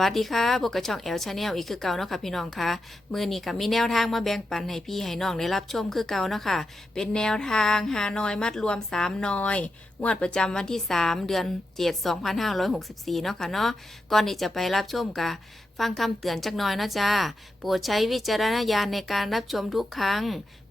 วัสดีค่ะพวกกระช่องแอลชาแนลอีกคือเก่าเนาะค่ะพี่น้องค่ะมือนี้ก็มีแนวทางมาแบ่งปันให้พี่ให้น้องได้รับชมคือเก่าเนาะค่ะ เป็นแนวทางหาน้อยมัดรวม3น้อย งวดประจำวันที่ 3 เดือน 7 2564 เนาะค่ะเนาะก่อนที่จะไปรับชมกะฟังคำเตือนจักน่อยเนาะจ้าโปรดใช้วิจารณญาณในการรับชมทุกครั้ง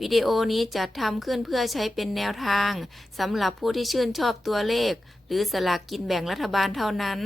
วิดีโอนี้จะทำขึ้นเพื่อใช้เป็นแนวทางสำหรับผู้ที่ชื่นชอบตัวเลข หรือสลากกินแบ่งรัฐบาลเท่านั้น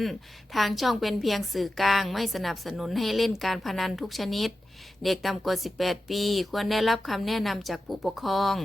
ทางช่องเป็นเพียงสื่อกลางไม่สนับสนุนให้เล่นการพนันทุกชนิด เด็กต่ำกว่า 18 ปี ควรได้รับคำแนะนำจากผู้ปกครอง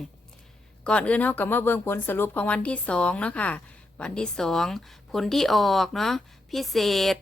ก่อนอื่นเฮากับมาเบิ่งผลสรุปของวันที่2เนาะค่ะ วันที่2ผลที่ออกเนาะพิเศษ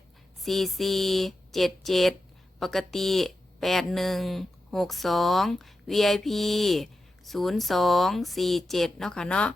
44 77 ปกติ 81 62 VIP 02 47 เนาะค่ะเนาะ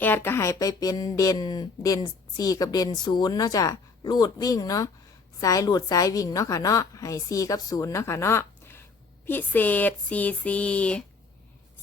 แอดก็หายไปเป็นเด่นเด่นสี่กับเด่นศูนย์เนาะจ้ะลูดวิ่งเนาะสายหลูดสายวิ่งเนาะค่ะเนาะหายสี่กับศูนย์เนาะค่ะเนาะพิเศษซี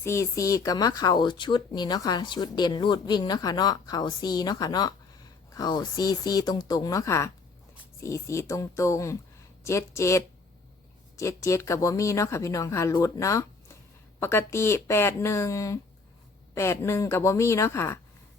ซีซีกับมาเข่าชุดนี่เนาะค่ะชุดเด่นลูดวิ่งเนาะค่ะเนาะเข่าซีเนาะค่ะเนาะเข่าซีซีตรงตรงๆเนาะค่ะซีซีตรงตรงเจ็ดเจ็ดเจ็ดเจ็ดกับบ่มีเนาะค่ะพี่น้องค่ะหลุดเนาะปกติแปดหนึ่งแปดหนึ่งกับบ่มีเนาะค่ะ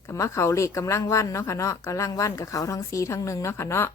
กับมาเขาเหลขกกำลังวันเนาะค่ะเนาะกำลังวันกับเขาทั้งสีทั้งหนึ่งเนาะค่ะเนาะ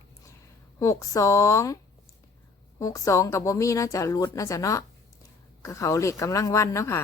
หกสองหกสองกับบ่มีเนาจะรุดเนาจะเนาะกับเขาเหลขกำลังวันเนาะค่ะ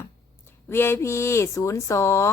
VIP ศูนย์สอง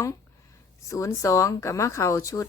ศูนย์สองกับมาเขาชุด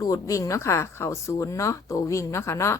รูดวิ่งเนาะค่ะ เข่าศูนย์เนาะตัววิ่งเนาะค่ะเนาะ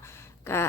ก็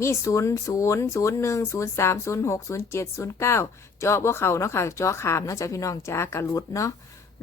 มีศูนย์ศูนย์ศูนย์หนึ่งศูนย์สามศูนย์หกศูนย์เจ็ดศูนย์เก้าเจาะบ่เขาเนาะค่ะเจาะขามเนาะจ้ะพี่น้องจ้ากะรุดเนาะ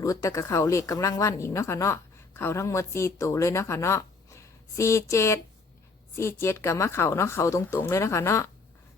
รุดแต่กับเขาเหลขกกำลังวันอีกเนาะค่ะเนาะเขาทั้งหมดสี่ตัวเลยเนาะค่ะเนาะสี่เจ็ดสี่เจ็ดกับมาเขาเนาะเขาตรงๆเลยเนาะค่ะเนาะ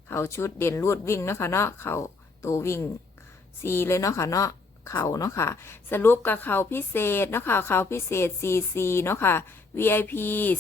เขาชุดเด่นลวดวิ่งเนาะค่ะเนาะเขาตัววิ่ง สี่เลยเนาะค่ะเนาะเขาเนาะค่ะ สรุปกับเขาพิเศษเนาะค่ะเขาพิเศษ CC เนาะค่ะ VIP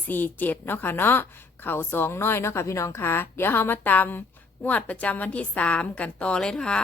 47เนาะค่ะเนาะเขาสองน้อยเนาะค่ะพี่น้องค่ะ เดี๋ยวเรามาตามงวดประจำวันที่3กันต่อเลยค่ะ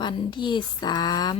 วันที่สาม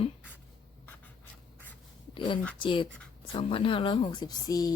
เดือนเจ็ดสองพันห้าร้อยหกสิบสี่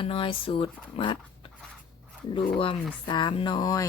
าน้อยสูตรมัด รวมสามน้อย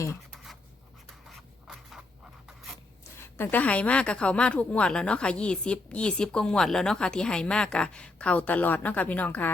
ตั้งแต่ไหมากกับเขามาทุกงวดแล้วเนาะค่ะยี่สิบยี่สิบกว่างวดแล้วเนาะค่ะที่ไหมากกับเขาตลอดเนาะค่ะพี่น้องค่ะ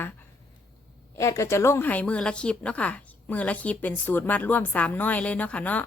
แอดก็จะลงให้มือละคลิปเนาะค่ะ มือละคลิปเป็นสูตรมัดร่วมสามน้อยเลยเนาะค่ะเนาะ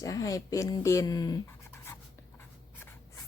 จะให้เป็นเด่น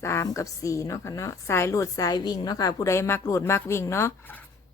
สามกับสี่เนาะค่ะเนาะสายหลุดสายวิ่งเนาะค่ะ ผู้ใดมักหลุดมักวิ่งเนาะ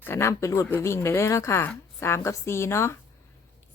ก็นำไปหลุดไปวิ่งได้เลยเนาะค่ะสามกับสี่เนาะ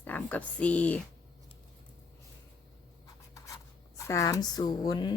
สามกับสี่สามศูนย์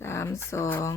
สามสอง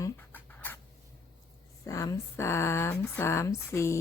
สามสามสามสี่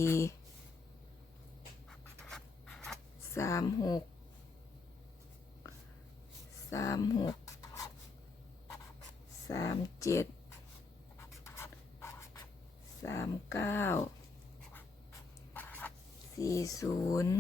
สามหกสามหก สามเจ็ดสามเก้าสี่ศูนย์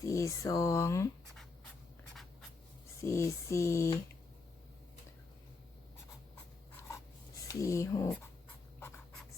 สี่สองสี่สี่สี่หก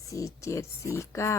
สี่เจ็ดสี่เก้า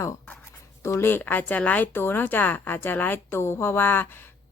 ตัวเลขอาจจะไล่ตัวเนาะจ้ะอาจจะไล่ตัวเพราะว่า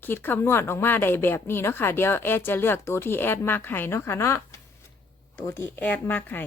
คิดคำนวณออกมาได้แบบนี้เนาะค่ะ เดี๋ยวแอดจะเลือกตัวที่แอดมากให้เนาะค่ะเนาะ ตัวที่แอดมากให้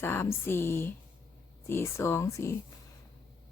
สามสี่สี่สองสี่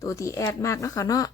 ตัวที่แอดมากเนาะค่ะเนาะ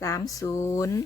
สามศูนย์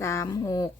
สามหก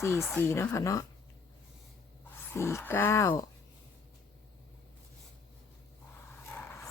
สี่สี่เนาะค่ะเนาะสี่เก้า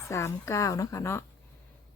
สามเก้าเนาะค่ะเนาะ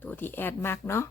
ตัวที่แอดมากเนาะ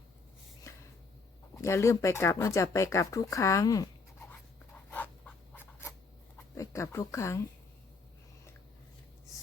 อย่าลืมไปกลับนาะจะไปกลับทุกครั้ง ไปกลับทุกครั้ง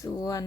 ส่วน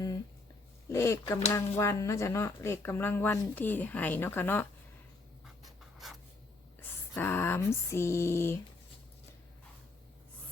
เลขกำลังวันนาะจะเนาะเลขกำลังวันที่หายเนาะค่ะเนาะสามสี่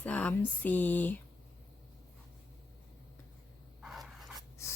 สามสี่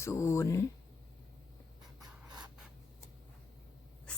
ศูนย์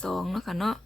สองเนาะค่ะเนาะ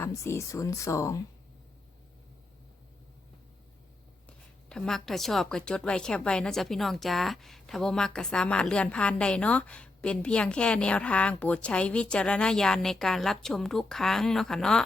ามสี่ศูนย์สองถ้ามักถ้าชอบก็จดไว้แคบไว้นาะจ๊ะพี่น้องจ้าถ้าบ่มักก็สามารถเลื่อนผ่านได้เนาะเป็นเพียงแค่แนวทางโปรดใช้วิจารณญาณในการรับชมทุกครั้งเนาะค่ะเนาะ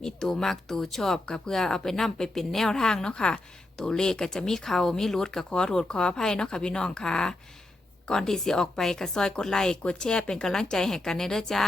มีตัวมากตัวชอบก็เพื่อเอาไปนำไปเป็นแนวทางเนาะค่ะ ตัวเลขก็จะมีเขามีรุดกับขอโทษขออภัยเนาะค่ะพี่น้องค่ะ ก่อนที่สิออกไปก็ซอยกดไลค์กดแชร์เป็นกำลังใจให้กันในเด้อจ้า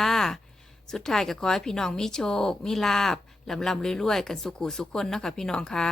สุดท้ายก็ขอให้พี่น้องมีโชค มีลาบลำลำรวยๆ กันสุขูสุขคนนะคะพี่น้องคะ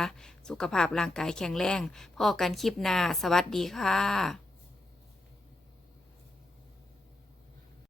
สุขภาพร่างกายแข็งแรง พอกันคลิปหน้า สวัสดีค่ะ